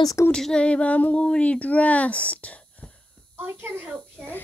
At school today, but I'm already dressed. I can help you.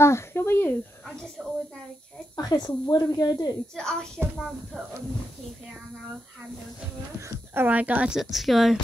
Ah, how about you? I'm just an ordinary kid. Okay, so what are we gonna do? Just ask your mum to put on the TV and I'll hand over. Alright, guys, let's go.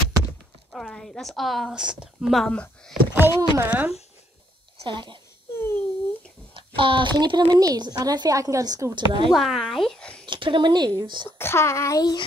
Alright, let's ask Mum. Oh, Mum. Say that again. Uh, can you put on my news? I don't think I can go to school today. Why? Just put on my news. Okay.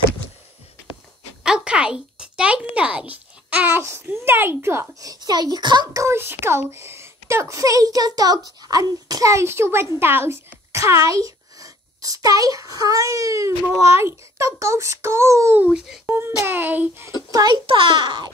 Okay, today night is no drop, so you can't go to school. Don't feed your dogs and close your windows. Okay? Stay home, alright? Don't go to school. Mommy. Bye bye.